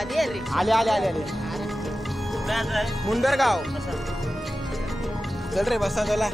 आले आले. आले आले मुंडरगाव चल रे बसा चला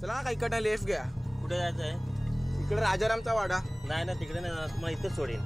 चला का इकडे लेफ्ट घ्या कुठे जायचं आहे? इकडे राजारामचा वाडा. नाही ना तिकडे नाही जाणार. तुम्हाला इथेच सोडेन.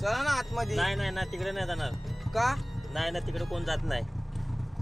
चला ना आतमध्ये. नाही नाही ना तिकडे नाही जाणार. का? नाही ना तिकडे कोण जात नाही.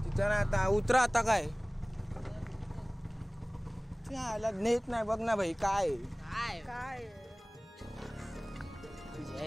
तिथं ना आता. उतरा आता काय? आला नेत नाही बघ ना भाई काय काय? काय?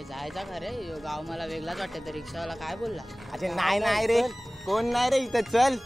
जायचा का रे ह्यो गाव मला वेगळाच वाटतं तर रिक्षावाला काय बोलला? अरे नाही नाही रे. कोण नाही रे इथं? चल.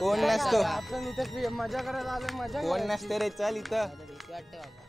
कोण नसतो. आपण इथं मजा करायला आलो मजा कोण नसते रे चल इथं. भीती वाटते बाबा.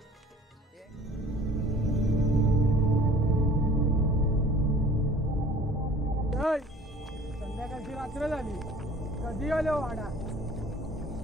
संध्याकाळची रात्र झाली. कधी आलो वाडा?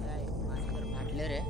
काय, फाटले रे.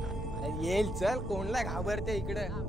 येईल चल कोणला घाबरते इकडं?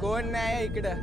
कोण नाही आहे इकडं?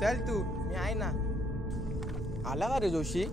चल तू मी आहे ना. आला का रे जोशी?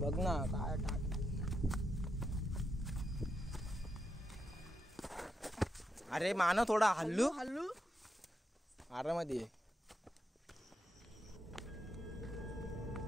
बघ ना काय टाक. अरे मान थोडा हल्लू. हल्लू आरामध्ये.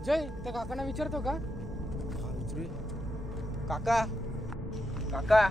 जय त्या काकांना विचारतो का. काका. काका.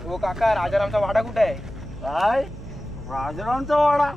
ओ काका राजारामचा वाडा कुठे आहे? काय? राजारामचा वाडा?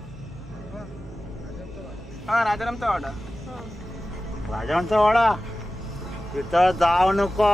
हा राजारामचा वाडा. राजारामचा वाडा? तिथं जाऊ नको.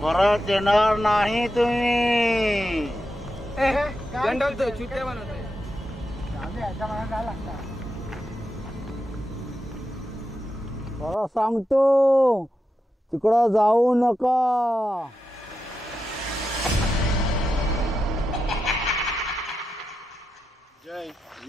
परत येणार नाही तुम्ही. बनवतोय. मला सांगतो तिकडं जाऊ नका.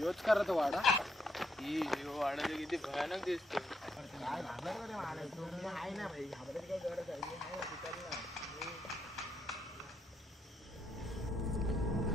योच करत वाडा. ही वाडा किती भयानक दिसतो.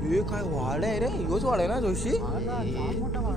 हे काय वाडा आहे रे? योच वाडा आहे ना जोशी?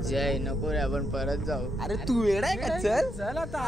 जय नको रे आपण परत जाऊ. अरे तू वेडा आहे का? चल. चल आता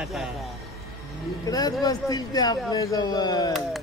आता इकडेच बसतील ते आपल्या जवळ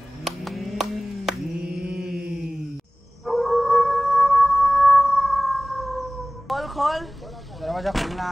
दरवाजा खोल ना.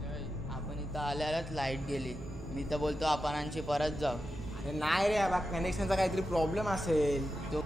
जय, आपण इथं आल्यालाच लाइट गेली. मी तर बोलतो आपण आणखी परत जाऊ. अरे नाही रे बा कनेक्शनचा काहीतरी प्रॉब्लेम असेल. तो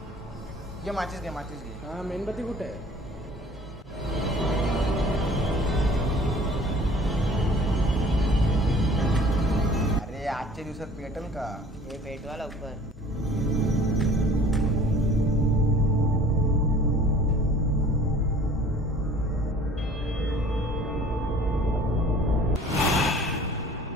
घे माचीस घे माचीस घे. हा मेणबत्ती कुठे आहे? अरे आजच्या दिवसात भेटेल का हे पेटवा लवकर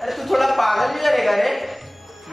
अरे तू थोडा पागल बिगल आहे का रे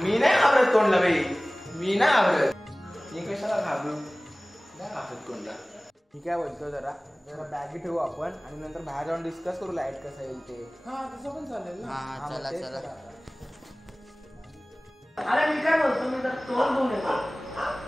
मी नाही घाबरत तोंडला बाई मी नाही घाबरत मी कशाला घाबरू नाही घाबरत तोंडला मी काय बोलतो जरा. जरा बॅगी ठेवू आपण आणि नंतर बाहेर जाऊन डिस्कस करू लाइट कसं येईल ते. हा तसं पण चालेल ना. हा हा चला तेच चला. करा.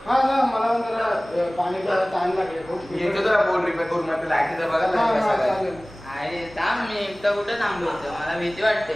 हा ना मला पण जरा अ, पाणी प्यायला टाइम लागेल. खूप. मी येतो जरा बोर्ड रिपेअर करून लाईटीचा बघा हा, हा, कसा आहे. चालेल. अरे थांब मी एकटा कुठं थांबवतो मला भीती वाटते.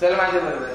चल माझ्या बरोबर.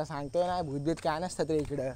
तुला सांगतोय ना भूतभीत काय नसतात रे इकडं.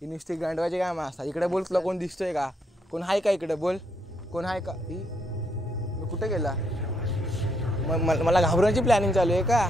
ही नुसती गंडवाचे काम असतात. इकडे बोल तुला कोण दिसतोय का? कोण आहे का इकडे? बोल. कोण आहे का? ई, मी कुठे गेला? मग मला घाबरण्याची प्लॅनिंग चालू आहे का?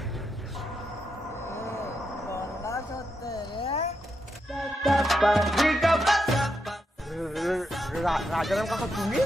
राजाराम काका तुम्ही?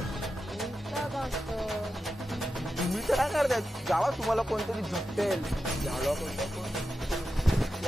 तुम्ही तर काय करताय जावा तुम्हाला कोणतरी झुकतेल झालं कोणतं कोण.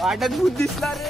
वाटत भूत दिसला रे.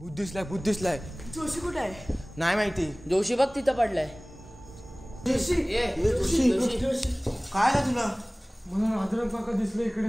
भूत दिसलाय भूत दिसलाय. जोशी कुठे आहे? नाही माहिती. जोशी बघ तिथं पडलाय. ये, जोशी. काय का तुला? मला राजाराम काका दिसले इकडे.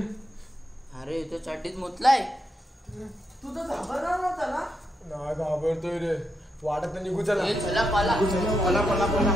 अरे तो चड्डीत मुतलाय. नाही घाबरतोय रे. वाटत निघू चला. पाला. पला पला पला.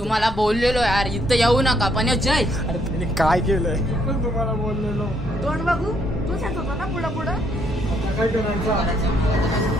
तुम्हाला बोललेलो यार इथं येऊ नका पण ये जय. अरे त्याने काय केलंय? पण तुम्हाला बोललेलो. तोंड बघू? तूच येत होता ना पुढं पुढं? आता काय करायचं?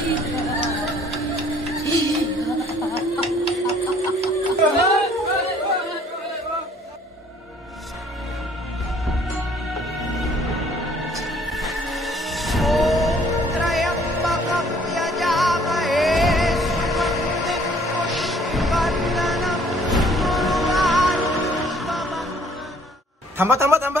थांबा थांबा थांबा.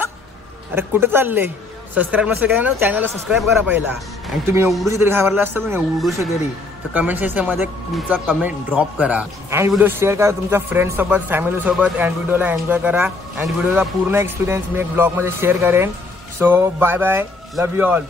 अरे कुठं चालले? सबस्क्राईब नसेल काय ना चॅनलला सबस्क्राईब करा पहिला. आणि तुम्ही एवढूशी तरी घाबरला असतं ना एवढूशी तरी तर कमेंट सेक्शनमध्ये तुमचा कमेंट ड्रॉप करा. अँड व्हिडिओ शेअर करा तुमच्या फ्रेंड्ससोबत फॅमिलीसोबत अँड व्हिडिओला एन्जॉय करा. अँड व्हिडिओला पूर्ण एक्सपिरियन्स मी एक ब्लॉगमध्ये शेअर करेन. So bye bye love you all